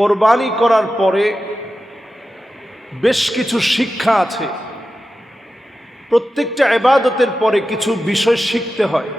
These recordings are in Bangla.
কোরবানি করার পরে বেশ কিছু শিক্ষা আছে। প্রত্যেকটা এবাদতের পরে কিছু বিষয় শিখতে হয়।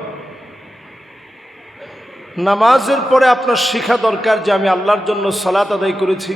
নামাজের পরে আপনার শিখা দরকার যে আমি আল্লাহর জন্য সলাত আদায় করেছি,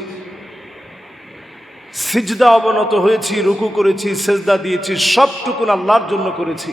সিজদা অবনত হয়েছি, রুকু করেছি, সেজদা দিয়েছি, সবটুকুন আল্লাহর জন্য করেছি।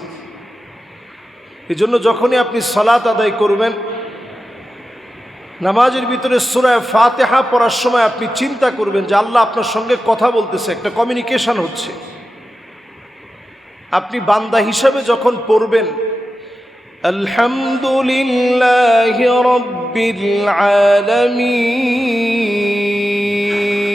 এজন্য যখনই আপনি সলাত আদায় করবেন নামাজের ভিতরে সুরায় ফাতেহা পড়ার সময় আপনি চিন্তা করবেন যে আল্লাহ আপনার সঙ্গে কথা বলতেছে, একটা কমিউনিকেশন হচ্ছে। আপনি বান্দা হিসাবে যখন পড়বেন, আলহামদুলিল্লাহ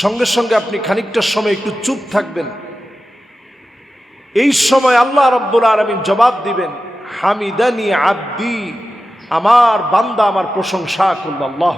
সঙ্গে সঙ্গে আপনি খানিকটা সময় একটু চুপ থাকবেন। এই সময় আল্লাহ রব্বুল আলমিন জবাব দিবেন, হামিদানি আব্দি। আমার বান্দা আমার প্রশংসা করল, আল্লাহ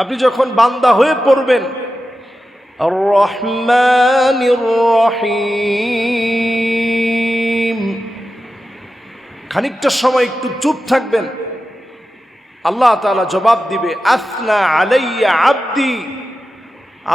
আপনি যখন বান্দা হয়ে পড়বেন রহিম খানিকটা সময় একটু চুপ থাকবেন। আল্লাহ তালা জবাব দিবে আসনা আলাইয়া আব্দি।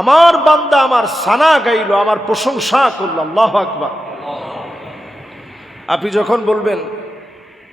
আমার বান্দা আমার সানা গাইল, আমার প্রশংসা করল, আল্লাহ আকবার। আপনি যখন বলবেন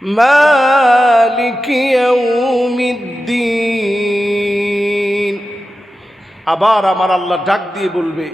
মালিক ইয়াউমিদ্দিন। আবার আমার আল্লাহ ডাক দিয়ে বলবে,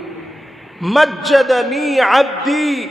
মজ্জাদানি আব্দি।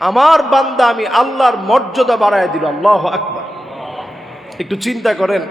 আমার বান্দা, আমি আল্লাহর মর্যাদা বাড়ায় দিল। আল্লাহ আকবার। একটু চিন্তা করেন,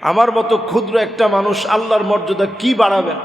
আমার মতো ক্ষুদ্র একটা মানুষ আল্লাহর মর্যাদা কি বাড়াবেন?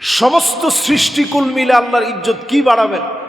সমস্ত সৃষ্টিকুল মিলে আল্লাহর ইজ্জত কি বাড়াবেন?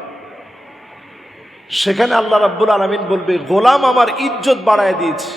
সেখানে আল্লাহ রাব্বুল আলমিন বলবে, গোলাম আমার ইজ্জত বাড়ায় দিয়েছে।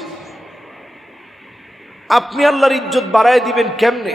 আপনি আল্লাহর ইজ্জত বাড়ায় দিবেন কেমনে?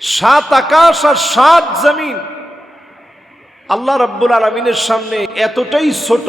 সাত আকাশ আর সাত জমিন। আল্লাহ রাব্বুল আলমিনের সামনে এতটাই ছোট।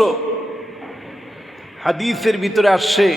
হাদিসের ভিতরে আসছে,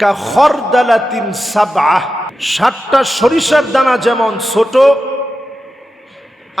কা সরিষার দানা যেমন ছোট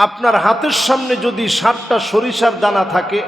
আপনার হাতের সামনে যদি ষাটটা সরিষার দানা থাকে,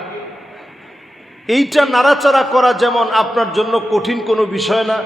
এইটা নাড়াচাড়া করা যেমন আপনার জন্য কঠিন কোনো বিষয় না,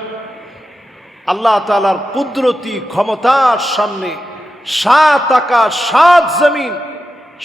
আল্লাহ তালার কুদরতি ক্ষমতার সামনে সাত আকাশ, সাত জমিন,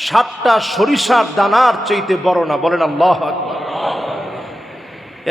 সাতটা সরিষার দানার চাইতে বড় না। বলেন আল্লাহ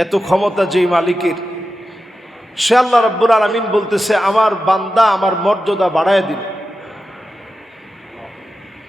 এত ক্ষমতা যেই মালিকের, সে আল্লাহ রব্বুল আলমিন বলতেছে, আমার বান্দা আমার মর্যাদা বাড়ায় দিল।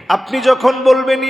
আপনি যখন বলবেন,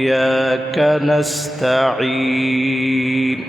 ইয়াকা নাস্তাঈন।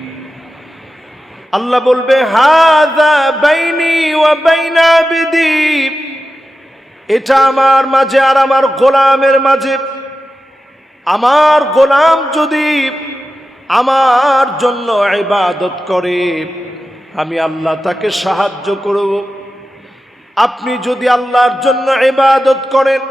আল্লাহ বলবে, হাযা বাইনি ওয়া বাইনা এটা আমার মাঝে আর আমার গোলামের মাঝে। আমার গোলাম যদি আমার জন্য ইবাদত করে, আমি আল্লাহ তাকে সাহায্য করব। আপনি যদি আল্লাহর জন্য ইবাদত করেন,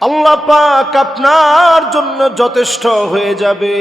আল্লাহ পাক আপনার জন্য যথেষ্ট হয়ে যাবে।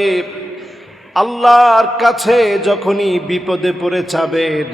আল্লাহর কাছে যখনই বিপদে পড়ে যাবেন,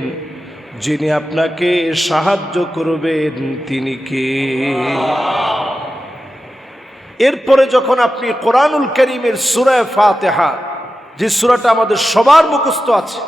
যিনি আপনাকে সাহায্য করবেন, তিনি কে? এরপরে যখন আপনি কোরআনুল করিমের সুরায় ফাতেহা, যে সুরাটা আমাদের সবার মুখস্থ আছে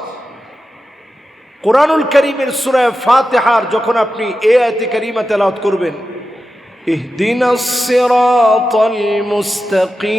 কোরআনুল করিমের সুরায় ফাতেহার যখন আপনি এ আয়তে করিমা তেলাওয়াত করবেন اهدنا الصراط المستقيم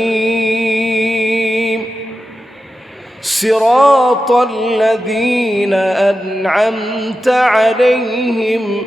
صراط الذين أنعمت عليهم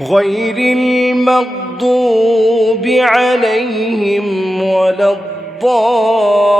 غير المغضوب عليهم ولا الضالين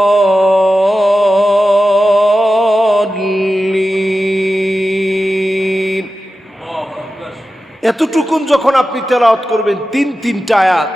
এতটুকুন যখন আপনি তেলাওয়াত করবেন, তিন তিনটা আয়াত।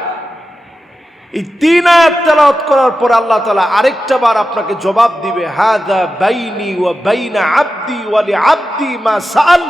এই তিন আয়াত তেলাওয়াত করার পর আল্লাহ তালা আরেকটা বার আপনাকে জবাব দিবে, হাদা বাইনি ওয়া বাইনা আব্দি ওয়ালি আব্দি মা সাল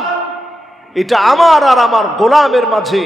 এটা আমার আর আমার গোলামের মাঝে,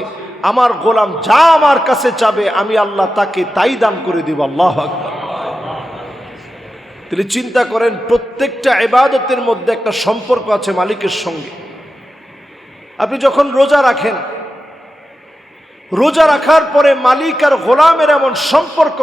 আমার গোলাম যা আমার কাছে চাবে, আমি আল্লাহ তাকে তাই দান করে দিব, আল্লাহ তাহলে চিন্তা করেন, প্রত্যেকটা এবাদতের মধ্যে একটা সম্পর্ক আছে মালিকের সঙ্গে। আপনি যখন রোজা রাখেন, রোজা রাখার পরে মালিক আর গোলামের এমন সম্পর্ক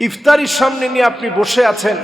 ইফতারির সামনে নিয়ে আপনি বসে আছেন,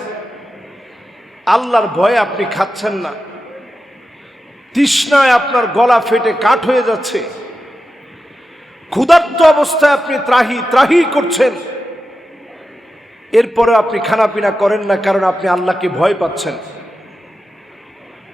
আল্লাহর ভয়ে আপনি খাচ্ছেন না। তৃষ্ণায় আপনার গলা ফেটে কাঠ হয়ে যাচ্ছে। ক্ষুধার্ত অবস্থায় আপনি ত্রাহি ত্রাহি করছেন। এরপরে আপনি খানাপিনা করেন না কারণ আপনি আল্লাহকে ভয় পাচ্ছেন।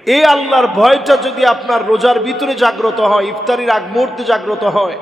এই আল্লাহর ভয়টা যদি আপনার রোজার ভিতরে জাগ্রত হয়, ইফতারির আগ মুহূর্তে জাগ্রত হয়,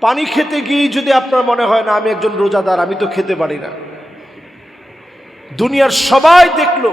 পানি খেতে গিয়েই যদি আপনার মনে হয়, না, আমি একজন রোজাদার, আমি তো খেতে পারি না। দুনিয়ার সবাই দেখল,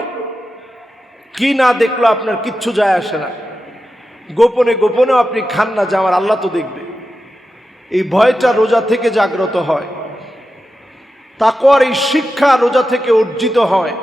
কি না দেখল আপনার কিচ্ছু যায় আসে না। গোপনে গোপনেও আপনি খান না যে আমার আল্লাহ তো দেখবে। এই ভয়টা রোজা থেকে জাগ্রত হয়। তাকওয়ার এই শিক্ষা রোজা থেকে অর্জিত হয়।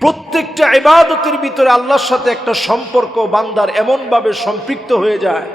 প্রত্যেকটা ইবাদতের ভিতরে আল্লাহর সাথে একটা সম্পর্ক বান্দার এমনভাবে সম্পৃক্ত হয়ে যায়।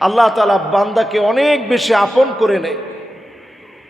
আল্লাহ তালা বান্দাকে অনেক বেশি আপন করে নেয়।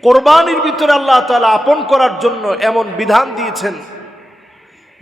কোরবানির ভিতরে আল্লাহ তালা আপন করার জন্য এমন বিধান দিয়েছেন।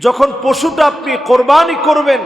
যখন পশুটা আপনি কোরবানি করবেন,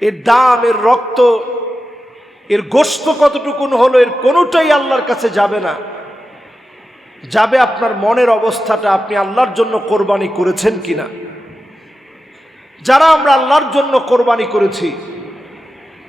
এর দাম, এর রক্ত, এর গোস্ত কতটুকুন হলো, এর কোনোটাই আল্লাহর কাছে যাবে না। যাবে আপনার মনের অবস্থাটা আপনি আল্লাহর জন্য কোরবানি করেছেন কিনা? যারা আমরা আল্লাহর জন্য কোরবানি করেছি,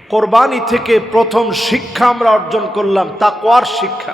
কোরবানি থেকে প্রথম শিক্ষা আমরা অর্জন করলাম তাকওয়ার শিক্ষা।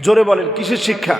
জোরে বলেন, কিসের শিক্ষা?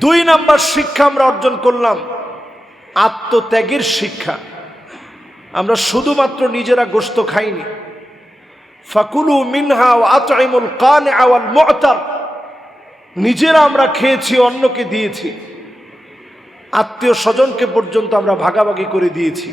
দুই নাম্বার শিক্ষা আমরা অর্জন করলাম আত্মত্যাগের শিক্ষা। আমরা শুধুমাত্র নিজেরা গোস্ত খাইনি। ফাকুলু মিনহা আতইমুল কান আওয়াল মুতার। নিজেরা আমরা খেয়েছি, অন্যকে দিয়েছি। আত্মীয় স্বজনকে পর্যন্ত আমরা ভাগাভাগি করে দিয়েছি।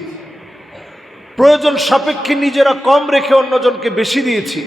প্রয়োজন সাপেক্ষে নিজেরা কম রেখে অন্যজনকে বেশি দিয়েছি।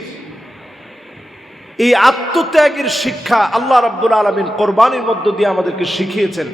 এই আত্মত্যাগের শিক্ষা আল্লাহ রাব্বুল আলমিন কোরবানির মধ্য দিয়ে আমাদেরকে শিখিয়েছেন।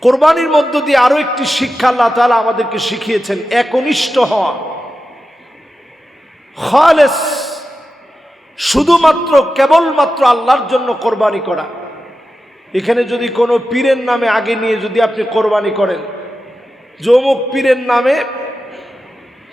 কোরবানির মধ্য দিয়ে আরও একটি শিক্ষা আল্লাহ তালা আমাদেরকে শিখিয়েছেন, একনিষ্ঠ হওয়া। খালেস শুধুমাত্র কেবলমাত্র আল্লাহর জন্য কোরবানি করা। এখানে যদি কোনো পীরের নামে আগে নিয়ে যদি আপনি কোরবানি করেন, যমুক পীরের নামে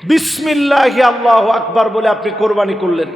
বিসমিল্লাহি আল্লাহ আকবার বলে আপনি কোরবানি করলেন।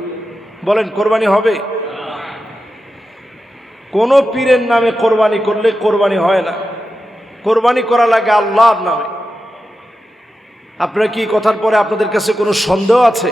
বলেন, কোরবানি হবে? কোন পীরের নামে কোরবানি করলে কোরবানি হয় না। কোরবানি করা লাগে আল্লাহর নামে। আপনারা কি কথার পরে আপনাদের কাছে কোনো সন্দেহ আছে?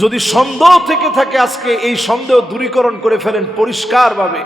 যদি সন্দেহ থেকে থাকে আজকে এই সন্দেহ দূরীকরণ করে ফেলেন পরিষ্কারভাবে,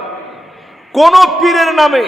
কোন পীরের নামে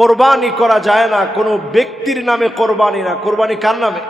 কোরবানি করা যায় না, কোনো ব্যক্তির নামে কোরবানি না। কোরবানি কার নামে?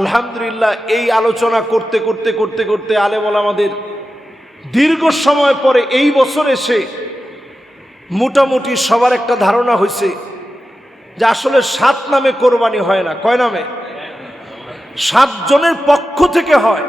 আলহামদুলিল্লাহ, এই আলোচনা করতে করতে করতে করতে আলেমল আমাদের দীর্ঘ সময় পরে এই বছর এসে মোটামুটি সবার একটা ধারণা হয়েছে যে আসলে সাত নামে কোরবানি হয় না। কয় নামে? সাতজনের পক্ষ থেকে হয়।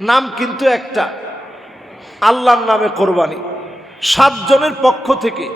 নাম কিন্তু একটা। আল্লাহর নামে কোরবানি। সাতজনের পক্ষ থেকে।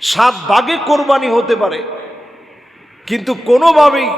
সাত বাগে কোরবানি হতে পারে। কিন্তু কোনোভাবেই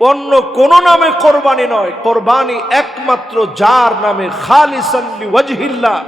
অন্য কোন নামে কোরবানি নয়। কোরবানি একমাত্র যার নামে খালিসাল্লি ওয়াজহিল্লা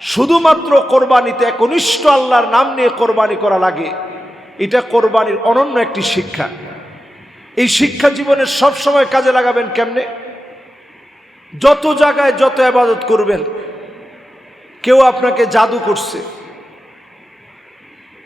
শুধুমাত্র কোরবানিতে একনিষ্ঠ আল্লাহর নাম নিয়ে কোরবানি করা লাগে। এটা কোরবানির অনন্য একটি শিক্ষা। এই শিক্ষা জীবনের সব সময় কাজে লাগাবেন কেমনে? যত জায়গায় যত আবাদত করবেন, কেউ আপনাকে জাদু করছে,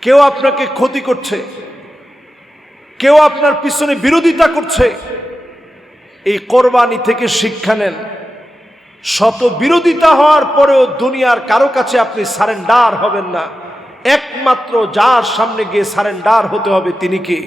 কেউ আপনাকে ক্ষতি করছে, কেউ আপনার পিছনে বিরোধিতা করছে, এই কোরবানি থেকে শিক্ষা নেন। শত বিরোধিতা হওয়ার পরেও দুনিয়ার কারও কাছে আপনি সারেন্ডার হবেন না। একমাত্র যার সামনে গিয়ে সারেন্ডার হতে হবে তিনি কে?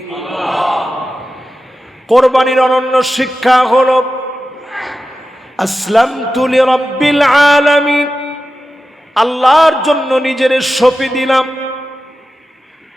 কোরবানির অনন্য শিক্ষা হল আসলাম তুলি রব্বিল আলামিন। আল্লাহর জন্য নিজের সপে দিলাম।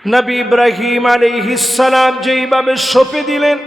নবী ইব্রাহিম আলাইহিসালাম যেইভাবে সপে দিলেন,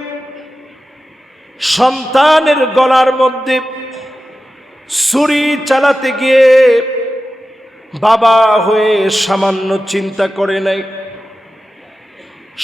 সন্তানের গলার মধ্যে ছুরি চালাতে গিয়ে বাবা হয়ে সামান্য চিন্তা করে নাই।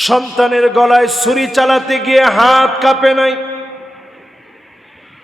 সন্তানের গলায় ছুরি চালাতে গিয়ে হাত কাঁপে নাই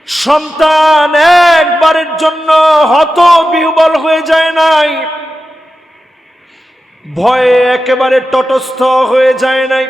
সন্তান একবারের জন্য হত বিহবল হয়ে যায় নাই ভয়ে একেবারে তটস্থ হয়ে যায় নাই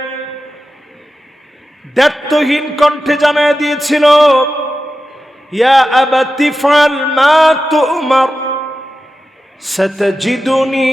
দ্ব্যর্থহীন কণ্ঠে জানায় দিয়েছিল ইয়া আবাতি ফাল মা তুমার ستجدني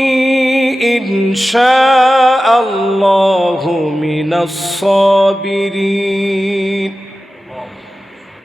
إن شاء الله من الصابرين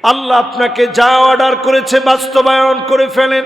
আল্লাহ আপনাকে যা অর্ডার করেছে বাস্তবায়ন করে ফেলেন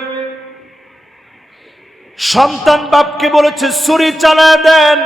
সন্তান বাপকে বলেছে ছুরি চালায় দেন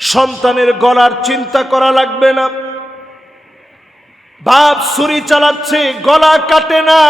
সন্তানের গলার চিন্তা করা লাগবে না বাপ ছুরি চালাচ্ছে গলা কাটে না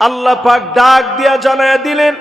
আল্লাহ পাক ডাক দিয়া জানায় দিলেন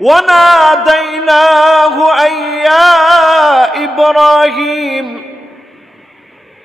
وَنَادَيْنَاهُ أَن يَا إِبْرَاهِيمُ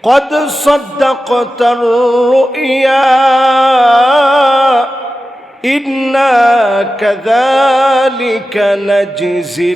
قد صدقت الرؤيا إنا كذلك نجزي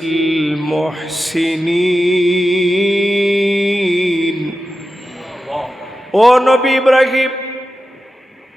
المحسنين ও নবী ইব্রাহিম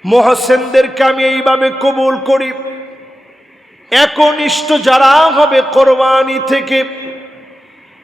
মহসেনদেরকে আমি এইভাবে কবুল করি একনিষ্ঠ যারা হবে কোরবানি থেকে,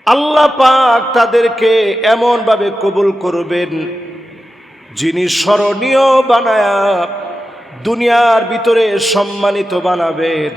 আল্লাহ পাক তাদেরকে এমনভাবে কবুল করবেন, যিনি স্মরণীয় বানায়া দুনিয়ার ভিতরে সম্মানিত বানাবেন,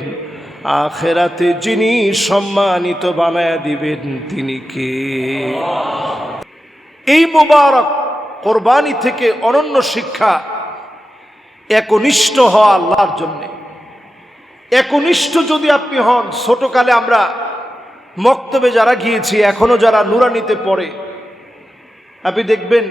আখেরাতে যিনি সম্মানিত বানায়া দিবেন, তিনি কে? এই মোবারক কোরবানি থেকে অনন্য শিক্ষা একনিষ্ঠ হওয়া আল্লাহর জন্যে। একনিষ্ঠ যদি আপনি হন, ছোটকালে আমরা মক্তবে যারা গিয়েছি, এখনও যারা নুরানিতে পড়ে, আপনি দেখবেন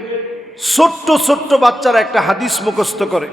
ছোট্ট ছোট্ট বাচ্চারা একটা হাদিস মুখস্থ করে।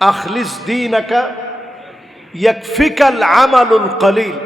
আখলিস দিন আকা ইয়াকফিকাল আমালুল কলিল।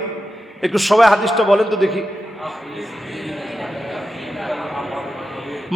একটু সবাই হাদিসটা বলেন তো দেখি।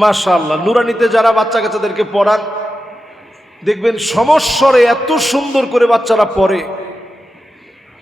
মাশাআল্লাহ, নুরানিতে যারা বাচ্চা কাচ্চাদেরকে পড়ান দেখবেন সমস্বরে এত সুন্দর করে বাচ্চারা পড়ে।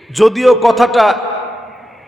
যদিও কথাটা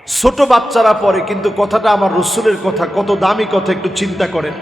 ছোট বাচ্চারা পড়ে, কিন্তু কথাটা আমার রসুলের কথা, কত দামি কথা, একটু চিন্তা করেন।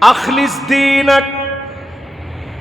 আখলিস দিন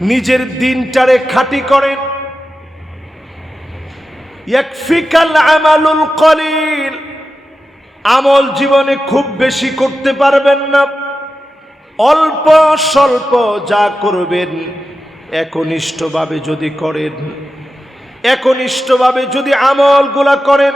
নিজের দিনটারে খাটি করেন। আমালুল আমল জীবনে খুব বেশি করতে পারবেন না। অল্প স্বল্প যা করবেন, একনিষ্ঠভাবে যদি করেন, একনিষ্ঠভাবে যদি আমলগুলা করেন,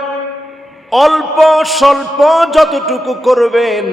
অল্প স্বল্প যতটুকু করবেন,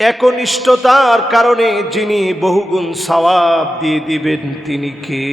একনিষ্ঠতার কারণে যিনি বহুগুণ সওয়াব দিয়ে দিবেন তিনি কে?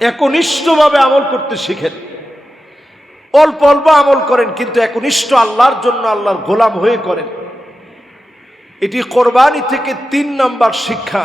একনিষ্ঠভাবে আমল করতে শিখেন। অল্প অল্প আমল করেন, কিন্তু একনিষ্ঠ আল্লাহর জন্য আল্লাহর গোলাম হয়ে করেন। এটি কোরবানি থেকে তিন নাম্বার শিক্ষা।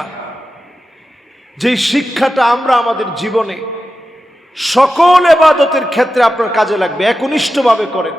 যেই শিক্ষাটা আমরা আমাদের জীবনে সকল এবাদতের ক্ষেত্রে আপনার কাজে লাগবে, একনিষ্ঠভাবে করেন।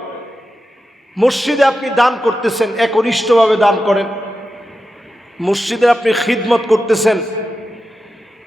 মসজিদে আপনি দান করতেছেন, একনিষ্ঠভাবে দান করেন। মসজিদে আপনি খিদমত করতেছেন,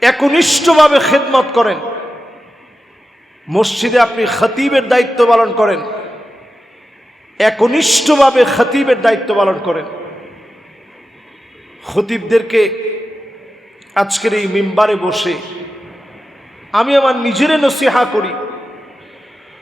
একনিষ্ঠভাবে খিদমত করেন। মসজিদে আপনি খতিবের দায়িত্ব পালন করেন, একনিষ্ঠভাবে খতিবের দায়িত্ব পালন করেন। খতিবদেরকে আজকের এই মেম্বারে বসে আমি আমার নিজেরে নসিহা করি।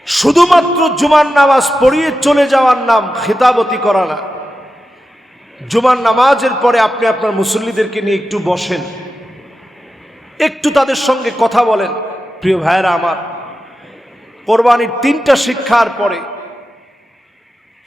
শুধুমাত্র জুমার নামাজ পড়িয়ে চলে যাওয়ার নাম খেতাবতি করা না। জুমার নামাজের পরে আপনি আপনার মুসল্লিদেরকে নিয়ে একটু বসেন। একটু তাদের সঙ্গে কথা বলেন। প্রিয় ভাইয়েরা আমার, কোরবানির তিনটা শিক্ষার পরে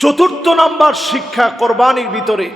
চতুর্থ নাম্বার শিক্ষা কোরবানির ভিতরে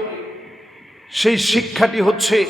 সেই শিক্ষাটি হচ্ছে,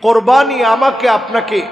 কোরবানি আমাকে আপনাকে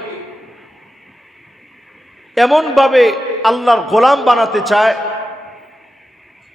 এমনভাবে আল্লাহর গোলাম বানাতে চায়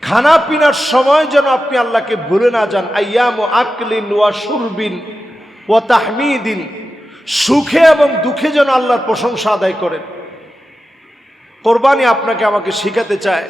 খানা পিনার সময় যেন আপনি আল্লাহকে ভুলে না যান। আয়াম আকলিন ওয়া সুরবিন ও তাহমিদিন। সুখে এবং দুঃখে যেন আল্লাহর প্রশংসা আদায় করেন। কোরবানি আপনাকে আমাকে শিখাতে চায়।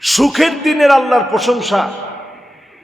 সুখের দিনের আল্লাহর প্রশংসা।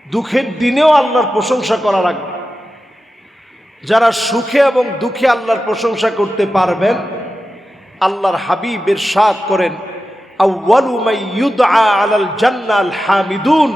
দুঃখের দিনেও আল্লাহর প্রশংসা করা লাগবে। যারা সুখে এবং দুঃখে আল্লাহর প্রশংসা করতে পারবেন, আল্লাহর হাবিবের সাদ করেন জান্নাল হামিদুন।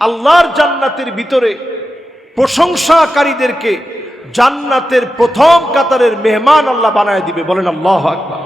আল্লাহর জান্নাতের ভিতরে প্রশংসাকারীদেরকে জান্নাতের প্রথম কাতারের মেহমান আল্লাহ বানায় দিবে। বলেন আল্লাহ আকবার।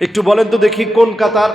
একটু বলেন তো দেখি কোন কাতার?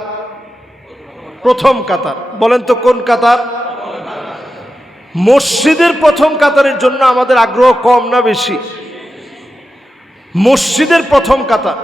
প্রথম কাতার। বলেন তো কোন কাতার? মসজিদের প্রথম কাতারের জন্য আমাদের আগ্রহ কম না বেশি? মসজিদের প্রথম কাতার।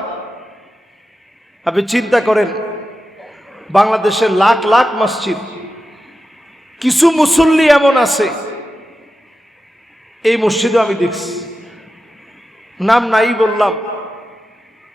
আপনি চিন্তা করেন বাংলাদেশের লাখ লাখ মসজিদ। কিছু মুসল্লি এমন আছে, এই মসজিদে আমি দেখছি। নাম নাই বললাম,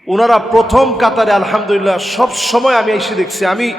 ওনারা প্রথম কাতারে আলহামদুলিল্লাহ সব সময় আমি এসে দেখছি। আমি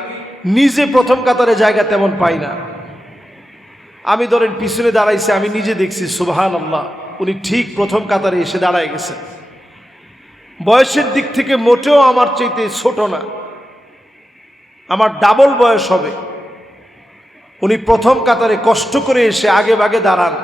নিজে প্রথম কাতারে জায়গা তেমন পাই না। আমি ধরেন পিছনে দাঁড়াইছি, আমি নিজে দেখছি সুবাহান আল্লাহ উনি ঠিক প্রথম কাতারে এসে দাঁড়ায় গেছেন বয়সের দিক থেকে মোটেও আমার চাইতে ছোট না। আমার ডাবল বয়স হবে। উনি প্রথম কাতারে কষ্ট করে এসে আগে বাগে দাঁড়ান।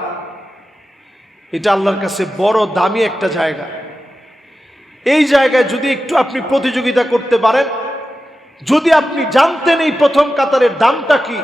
এটা আল্লাহর কাছে বড় দামি একটা জায়গা। এই জায়গায় যদি একটু আপনি প্রতিযোগিতা করতে পারেন, যদি আপনি জানতেন এই প্রথম কাতারের দামটা কি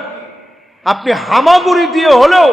আপনি হামাগুড়ি দিয়ে হলেও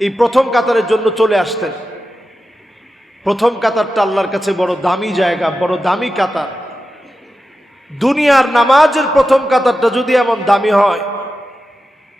এই প্রথম কাতারের জন্য চলে আসতেন। প্রথম কাতারটা আল্লাহর কাছে বড় দামি জায়গা, বড় দামি কাতার। দুনিয়ার নামাজের প্রথম কাতারটা যদি এমন দামি হয়,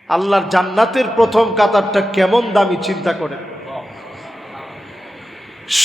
আল্লাহর জান্নাতের প্রথম কাতারটা কেমন দামি চিন্তা করেন।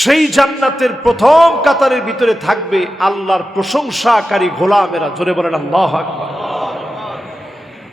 সেই জান্নাতের প্রথম কাতারের ভিতরে থাকবে আল্লাহর প্রশংসাকারী ঘোলামেরা জোরে বলেন আল্লাহ আকবার।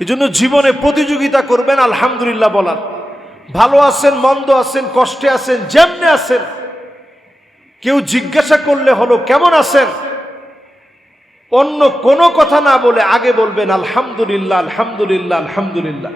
এই জন্য জীবনে প্রতিযোগিতা করবেন, আলহামদুলিল্লাহ বলার। ভালো আছেন, মন্দ আছেন, কষ্টে আছেন, যেমনে আছেন, কেউ জিজ্ঞাসা করলে হলো, কেমন আছেন? অন্য কোনো কথা না বলে আগে বলবেন, আলহামদুলিল্লাহ আলহামদুলিল্লাহ আলহামদুলিল্লাহ।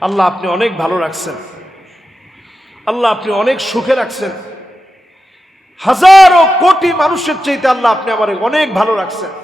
আল্লাহ আপনি অনেক ভালো রাখছেন। আল্লাহ আপনি অনেক সুখে রাখছেন। হাজারো কোটি মানুষের চাইতে আল্লাহ আপনি আমার অনেক ভালো রাখছেন।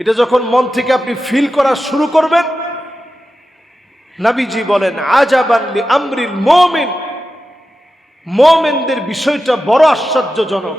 এটা যখন মন থেকে আপনি ফিল করা শুরু করবেন, নাবিজি বলেন আজাবান্লি আমরিল মোমিন। মোমেনদের বিষয়টা বড় আশ্চর্যজনক।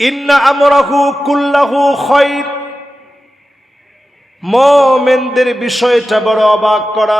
ইন্না আমরাহু কুল্লাহু খৈর মোমেনদের বিষয়টা বড় অবাক করা।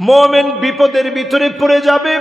মোমেন বিপদের ভিতরে পড়ে যাবে,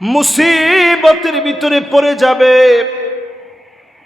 মুসিবতের ভিতরে পড়ে যাবে।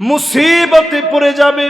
মুসিবতে পড়ে যাবে,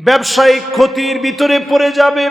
ব্যবসায়িক ক্ষতির ভিতরে পড়ে যাবে,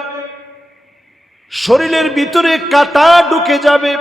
শরীরের ভিতরে কাটা ঢুকে যাবে,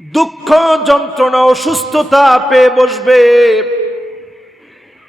দুঃখ, যন্ত্রণা, অসুস্থতা পেয়ে বসবে।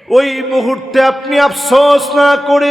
ওই মুহূর্তে আপনি আফসোস না করে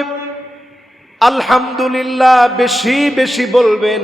আলহামদুলিল্লাহ বেশি বেশি বলবেন,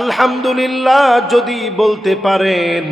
আলহামদুলিল্লাহ যদি বলতে পারেন।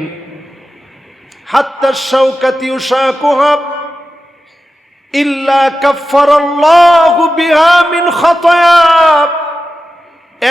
ইল্লা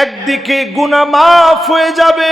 একদিকে গুনাহ মাফ হয়ে যাবে,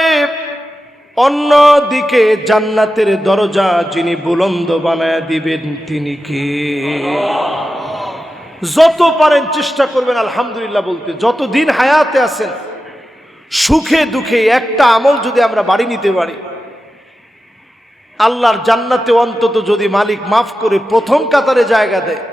অন্যদিকে জান্নাতের দরজা যিনি বুলন্দ বানায় দিবেন তিনি কে? যত পারেন চেষ্টা করবেন, আলহামদুলিল্লাহ বলতে যত দিন হায়াতে আছেন, সুখে দুঃখে একটা আমল যদি আমরা বাড়ি নিতে পারি আল্লাহর জান্নাতে অন্তত যদি মালিক মাফ করে প্রথম কাতারে জায়গা দেয়,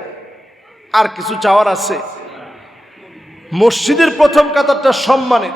আর কিছু চাওয়ার আছে? মসজিদের প্রথম কাতারটা সম্মানের।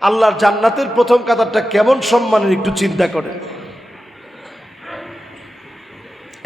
আল্লাহর জান্নাতের প্রথম কাতারটা কেমন সম্মানের একটু চিন্তা করেন।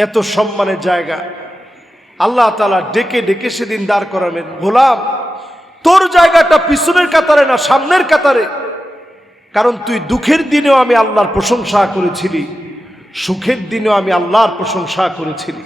এত সম্মানের জায়গা। আল্লাহ তালা ডেকে ডেকে সেদিন দাঁড় করাবেন। গোলাম, তোর জায়গাটা পিছনের কাতারে না সামনের কাতারে? কারণ তুই দুঃখের দিনেও আমি আল্লাহর প্রশংসা করেছিলি, সুখের দিনেও আমি আল্লাহর প্রশংসা করেছিলি।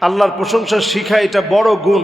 আল্লাহর প্রশংসা শিখা এটা বড় গুণ।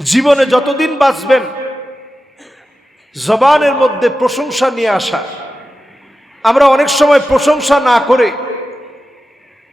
জীবনে যতদিন বাঁচবেন, জবানের মধ্যে প্রশংসা নিয়ে আসা। আমরা অনেক সময় প্রশংসা না করে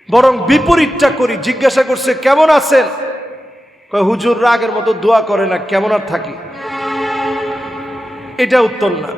বরং বিপরীতটা করি, জিজ্ঞাসা করছে, কেমন আছেন? হুজুর রাগের মতো দোয়া করে না, কেমন আর থাকি? এটা উত্তর না।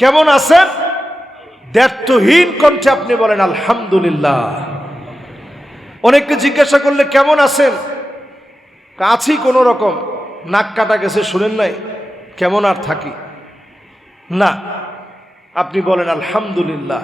কেমন আছেন দ্ব্যর্থহীন কণ্ঠে আপনি বলেন, আলহামদুলিল্লাহ। অনেককে জিজ্ঞাসা করলে, কেমন আছেন? আছি কোনো রকম। নাক কাটা গেছে, শুনেন নাই? কেমন আর থাকি? না, আপনি বলেন, আলহামদুলিল্লাহ।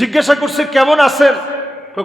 জিজ্ঞাসা করছে, কেমন আছেন?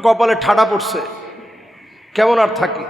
কপালে ঠাডা পড়ছে, কেমন আর থাকি?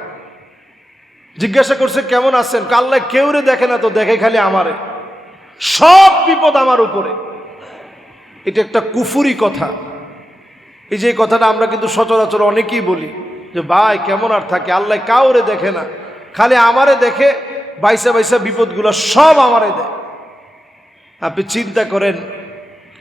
জিজ্ঞাসা করছে, কেমন আছেন? কাল্লায় কেউ রে দেখে না তো, দেখে খালি আমারে। সব বিপদ আমার উপরে। এটা একটা কুফুরি কথা। এই যে কথাটা আমরা কিন্তু সচরাচর অনেকেই বলি, যে ভাই কেমন আর থাকে? আল্লাহ কাউরে দেখে না। খালি আমারে দেখে, বাইসা বাইসা বিপদগুলো সব আমারে দেয়। আপনি চিন্তা করেন,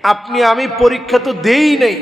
আপনি আমি পরীক্ষা তো দেই নেই।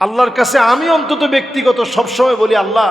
আল্লাহর কাছে আমি অন্তত ব্যক্তিগত সবসময় বলি, আল্লাহ,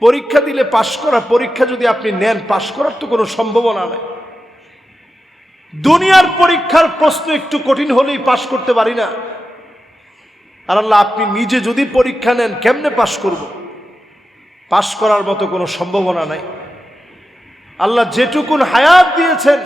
পরীক্ষা দিলে পাশ করা পরীক্ষা যদি আপনি নেন, পাশ করার তো কোনো সম্ভাবনা নেই। দুনিয়ার পরীক্ষার প্রশ্ন একটু কঠিন হলেই পাশ করতে পারি না। আর আল্লাহ, আপনি নিজে যদি পরীক্ষা নেন, কেমনে পাশ করব? পাশ করার মতো কোনো সম্ভাবনা নাই। আল্লাহ যেটুকুন হায়াত দিয়েছেন,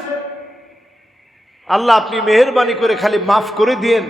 আল্লাহ আপনি মেহরবানি করে খালি মাফ করে দিয়েন।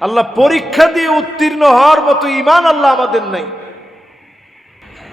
আল্লাহ পরীক্ষা দিয়ে উত্তীর্ণ হওয়ার মতো ইমান আল্লাহ আমাদের নাই।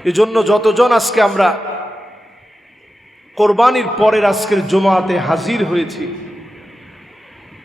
এজন্য যতজন আজকে আমরা কোরবানির পরের আজকের জমাতে হাজির হয়েছি।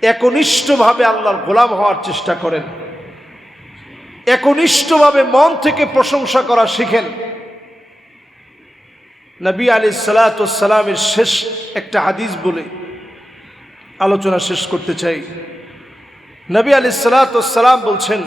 একনিষ্ঠভাবে আল্লাহর গোলাম হওয়ার চেষ্টা করেন। একনিষ্ঠভাবে মন থেকে প্রশংসা করা শিখেন। নবী আলী সালাতামের শেষ একটা হাদিস বলে আলোচনা শেষ করতে চাই। নবী আলী সালাতাম বলছেন,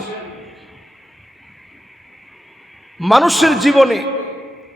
মানুষের জীবনে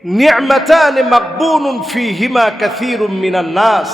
নিয়মাতানে মাকবুনুন ফি হিমা কাসীরুম মিনান নাস।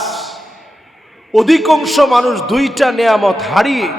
অধিকাংশ মানুষ দুইটা নেয়ামত হারিয়ে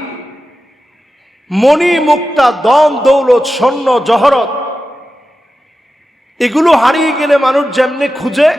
মণি মুক্তা দন, দৌলত, স্বর্ণ, জহরত, এগুলো হারিয়ে গেলে মানুষ যেমনি খুঁজে,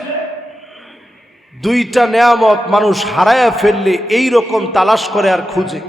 দুইটা নেয়ামত মানুষ হারায়া ফেললে এই রকম তালাশ করে আর খুঁজে।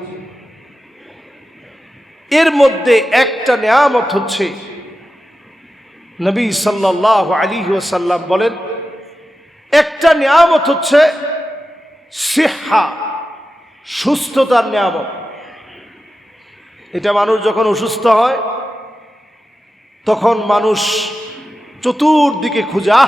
এর মধ্যে একটা নেয়ামত হচ্ছে নবী সাল্লাহ আলী ওসাল্লাম বলেন, একটা নিয়ামত হচ্ছে সিহা, সুস্থতার নিয়ামত। এটা মানুষ যখন অসুস্থ হয়, তখন মানুষ চতুর্দিকে খুঁজা,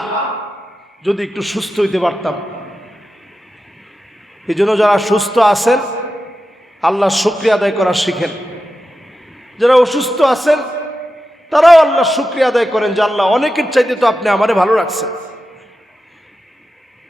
যদি একটু সুস্থ হইতে পারতাম। এই জন্য যারা সুস্থ আছেন, আল্লাহ শুক্রিয়া আদায় করা শিখেন। যারা অসুস্থ আছেন তারাও আল্লাহ শুক্রিয়া আদায় করেন যে আল্লাহ অনেকের চাইতে তো আপনি আমারে ভালো রাখছেন।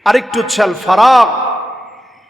আরেকটু আল ফারাক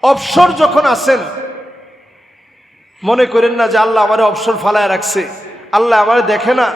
অবসর যখন আসেন মনে করেন না যে আল্লাহ আমারে অবসর ফালায় রাখছে। আল্লাহ আমারে দেখে না।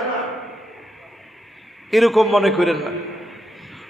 এরকম মনে করেন না।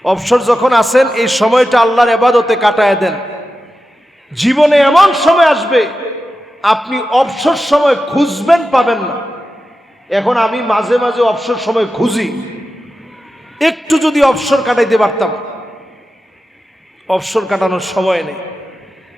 অবসর যখন আসেন এই সময়টা আল্লাহর এবাদতে কাটায় দেন। জীবনে এমন সময় আসবে, আপনি অবসর সময় খুঁজবেন, পাবেন না। এখন আমি মাঝে মাঝে অবসর সময় খুঁজি। একটু যদি অবসর কাটাইতে পারতাম। অবসর কাটানোর সময় নেই।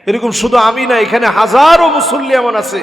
এরকম শুধু আমি না, এখানে হাজারো মুসল্লি এমন আছে।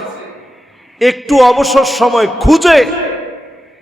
একটু অবসর সময় খুঁজে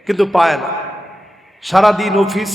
কিন্তু পায় না। সারাদিন অফিস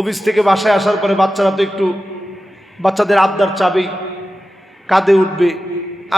অফিস থেকে বাসায় আসার পরে বাচ্চারা তো একটু বাচ্চাদের আবদার চাবেই, কাঁদে উঠবে।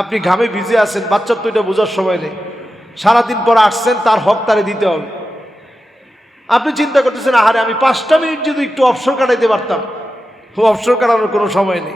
আপনি ঘামে ভিজে আছেন, বাচ্চার তো এটা বোঝার সময় নেই। সারাদিন পর আসছেন, তার হক তারে দিতে হবে। আপনি চিন্তা করতেছেন, আহারে, আমি পাঁচটা মিনিট যদি একটু অবসর কাটাইতে পারতাম। অবসর কাটানোর কোনো সময় নেই।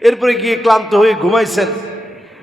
এরপরে গিয়ে ক্লান্ত হয়ে ঘুমাইছেন।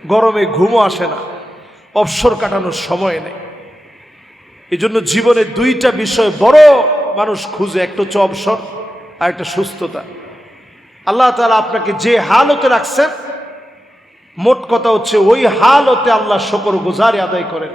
গরমে ঘুমও আসে না। অবসর কাটানোর সময় নেই। এই জন্য জীবনে দুইটা বিষয় বড় মানুষ খুঁজে, একটা হচ্ছে অবসর আর একটা সুস্থতা। আল্লাহ তালা আপনাকে যে হালতে রাখছেন মোট কথা হচ্ছে ওই হালতে আল্লাহ শকর গুজারি আদায় করেন।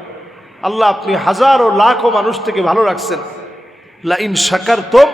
আল্লাহ আপনি হাজারো লাখো মানুষ থেকে ভালো রাখছেন। লা ইন শাকারতুম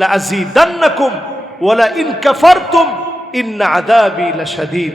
লা আযীদান্নাকুম ওয়া লা ইন কাফারতুম, ইন্না আযাবি লাশাদীদ।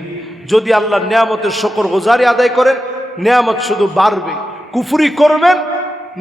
যদি আল্লাহ নিয়ামতের শকর গুজারি আদায় করেন, নিয়ামত শুধু বাড়বে। কুফুরি করবেন,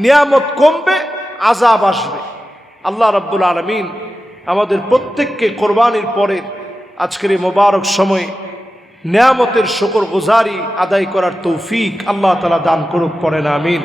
নিয়ামত কমবে আজাব আসবে। আল্লাহ রাব্বুল আলামিন আমাদের প্রত্যেককে কোরবানির পরের আজকের এই মোবারক সময়ে নিয়ামতের শকর গুজারি আদায় করার তৌফিক আল্লাহ তালা দান করুক করেন আমিন।